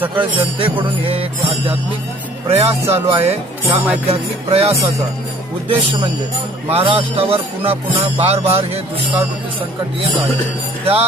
सकळ जनतेकडून हे एक आध्यात्मिक प्रयास चालू आहे. या आध्यात्मिक प्रयासाचा उद्देश म्हणजे महाराष्ट्रावर पुन्हा पुन्हा बार बार हे दुष्काळरूपी संकट येत आहे. त्या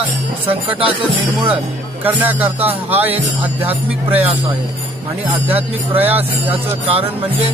संकटाचं निर्मूलन करण्याकरता हा एक आध्यात्मिक प्रयास आहे. आणि आध्यात्मिक प्रयास याचं कारण म्हणजे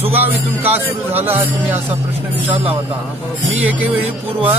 सुगाव इथून का सुरू झालं हा तुम्ही असा प्रश्न विचारला होता. मी एकेवेळी पूर्व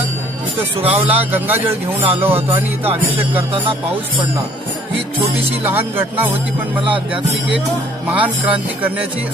इथं सुगावला गंगाजळ घेऊन आलो होतो आणि इथं अभिषेक करताना पाऊस पडला. ही छोटीशी लहान घटना होती पण मला आध्यात्मिक एक महान क्रांती करण्याची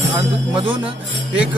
मधून एक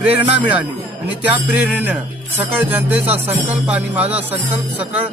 प्रेरणा मिळाली. आणि त्या प्रेरणेनं सकळ जनतेचा संकल्प आणि माझा संकल्प सकळ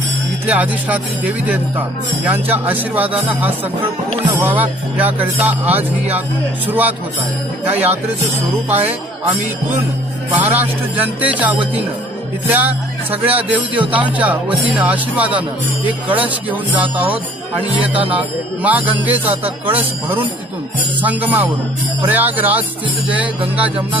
इथल्या अधिष्ठात्री देवी देवता यांच्या आशीर्वादानं हा संकल्प पूर्ण व्हावा याकरिता आज ही या सुरुवात होत आहे. या यात्रेचं स्वरूप आहे आम्ही इथून महाराष्ट्र जनतेच्या वतीनं इथल्या सगळ्या देवदेवतांच्या वतीनं आशीर्वादानं एक कळश घेऊन जात आहोत आणि येताना मा गंगेचा आता कळश भरून तिथून संगमावरून. प्रयागराज स्थित जे गंगा जमुना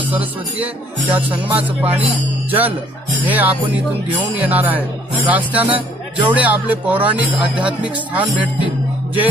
सरस्वती आहे त्या संगमाचं पाणी जल हे आपण इथून घेऊन येणार आहे. रस्त्यानं जेवढे आपले पौराणिक आध्यात्मिक स्थान भेटतील जे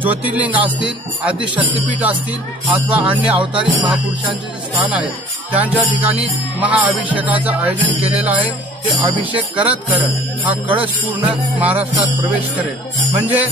ज्योतिर्लिंग असतील आदि शक्तीपीठ असतील अथवा अन्य अवतारिक महापुरुषांचे जे स्थान आहे त्यांच्या ठिकाणी महाअभिषेकाचं आयोजन केलेलं आहे. ते अभिषेक करत करत हा कळश पूर्ण महाराष्ट्रात प्रवेश करेल. म्हणजे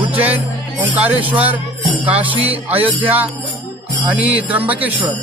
उज्जैन ओंकारेश्वर काशी अयोध्या आणि त्र्यंबकेश्वर.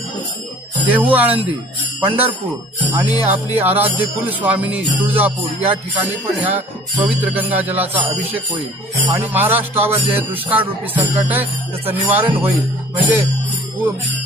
देहू आळंदी पंढरपूर आणि आपली आराध्य कुलस्वामिनी तुळजापूर या ठिकाणी पण ह्या पवित्र गंगा जलाचा अभिषेक होईल. आणि महाराष्ट्रावर जे दुष्काळ रूपी संकट आहे त्याचं निवारण होईल. म्हणजे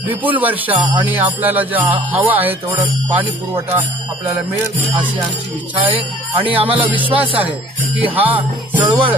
विपुल वर्षा आणि आपल्याला जे हवा आहे तेवढं पाणी पुरवठा आपल्याला मिळेल अशी आमची इच्छा आहे. आणि आम्हाला विश्वास आहे की हा चळवळ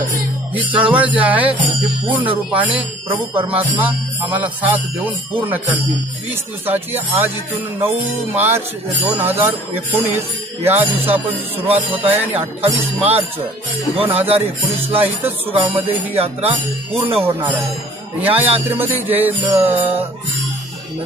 ही चळवळ जी आहे ती पूर्ण रूपाने प्रभू परमात्मा आम्हाला साथ देऊन पूर्ण करतील. वीस दिवसाची आज इथून नऊ मार्च दोन हजार एकोणीस या दिवसापासून सुरुवात होत आहे आणि अठ्ठावीस मार्च दोन हजार एकोणीसला इथंच सुगावमध्ये ही यात्रा पूर्ण होणार आहे. या यात्रेमध्ये जे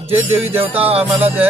जे देवी देवता आम्हाला जे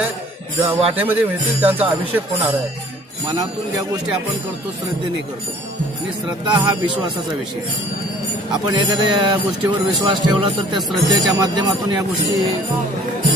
वाटेमध्ये मिळतील त्यांचा अभिषेक होणार आहे. मनातून ज्या गोष्टी आपण करतो श्रद्धेने करतो. आणि श्रद्धा हा विश्वासाचा विषय आपण एखाद्या गोष्टीवर विश्वास ठेवला तर त्या श्रद्धेच्या माध्यमातून या गोष्टी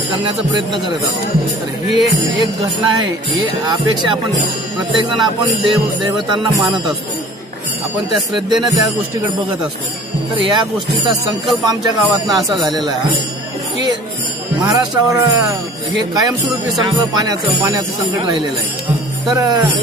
करण्याचा प्रयत्न करत आहोत. तर ही एक घटना आहे. ही अपेक्षा आपण प्रत्येकजण आपण देव देवतांना मानत असतो. आपण त्या श्रद्धेनं त्या गोष्टीकडे बघत असतो. तर या गोष्टीचा संकल्प आमच्या गावातनं असा झालेला आहे. की महाराष्ट्रावर हे कायमस्वरूपी संकट पाण्याचं पाण्याचं संकट राहिलेलं आहे. तर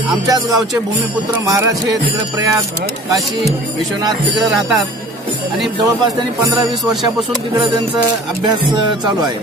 आमच्याच गावचे भूमिपुत्र महाराज हे तिकडे प्रयाग काशी विश्वनाथ तिकडे राहतात. आणि जवळपास त्यांनी पंधरा वीस वर्षापासून तिकडे त्यांचा अभ्यास चालू आहे.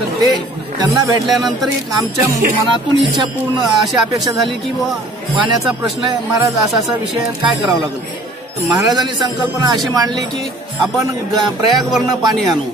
तर ते त्यांना भेटल्यानंतर एक आमच्या मनातून इच्छा पूर्ण अशी अपेक्षा झाली की व पाण्याचा प्रश्न महाराज असा असा विषय काय करावा लागेल? महाराजांनी संकल्पना अशी मांडली की आपण प्रयागवरनं पाणी आणू.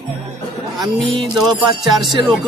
आम्ही जवळपास चारशे लोक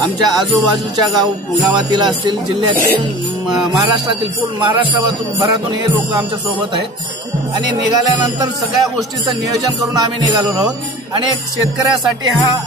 आमच्या आजूबाजूच्या गाव गावातील असतील जिल्ह्यातील महाराष्ट्रातील पूर्ण महाराष्ट्रातून भरातून हे लोक आमच्यासोबत आहेत. आणि निघाल्यानंतर सगळ्या गोष्टीचं नियोजन करून आम्ही निघालो आहोत. आणि एक शेतकऱ्यासाठी हा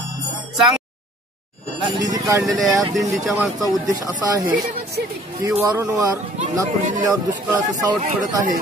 चांगला दिंडी जी काढलेल्या या दिंडीच्या मागचा उद्देश असा आहे की वारंवार लातूर जिल्ह्यावर दुष्काळाचं सावट पडत आहे.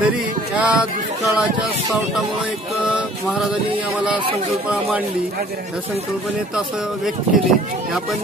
तरी या दुष्काळाच्या सावटामुळे एक महाराजांनी आम्हाला संकल्पना मांडली. त्या संकल्पनेत असं व्यक्त केले. की आपण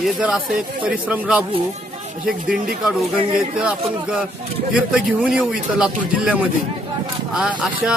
हे जर असं एक परिश्रम राबवू अशी एक दिंडी काढू गंगेचं आपण तीर्थ घेऊन येऊ इथं लातूर जिल्ह्यामध्ये. अशा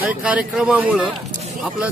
काही कार्यक्रमामुळं आपला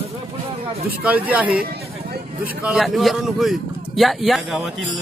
दुष्काळ जे आहे दुष्काळ निवारण होईल. या या गावातील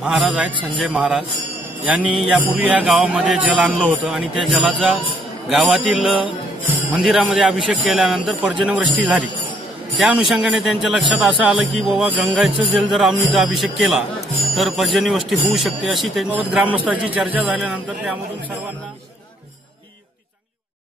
महाराज आहेत संजय महाराज. यांनी यापूर्वी या गावामध्ये जल आणलं होतं आणि त्या जलाचा गावातील मंदिरामध्ये अभिषेक केल्यानंतर पर्जन्यवृष्टी झाली. त्या अनुषंगाने त्यांच्या लक्षात असं आलं की बाबा गंगाचं जल जर आम्ही इथं अभिषेक केला तर पर्जन्यवृष्टी होऊ शकते अशी त्यांच्यासोबत ग्रामस्थांची चर्चा झाल्यानंतर त्यामधून सर्वांना